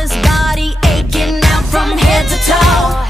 mama's body aching out from head to toe.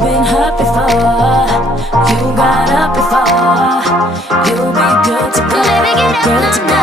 been hurt before. You got up before. You'll be good to go. Baby, get it, good to go.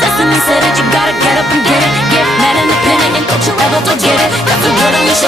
Destiny said it, you gotta get up and get it. Get mad and independent and don't you ever forget it. Got the good on your